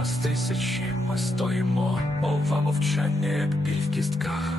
нас тисячі, ми стоїмо, мова мовчання, як біль в кістках.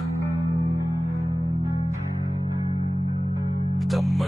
Та ми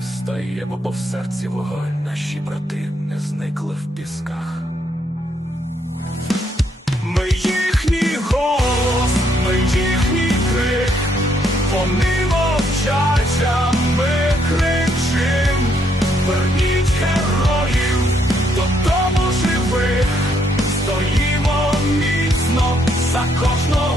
встаємо, бо в серці вогонь, наші брати не зникли в пісках.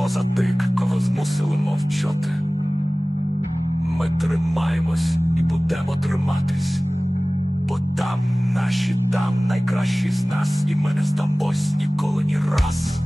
Кричимо за тих, кого змусили мовчати. Ми тримаємось і будемо триматись, бо там наші, там найкращі з нас, і ми не здамось ніколи ні раз.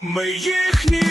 Ми їхній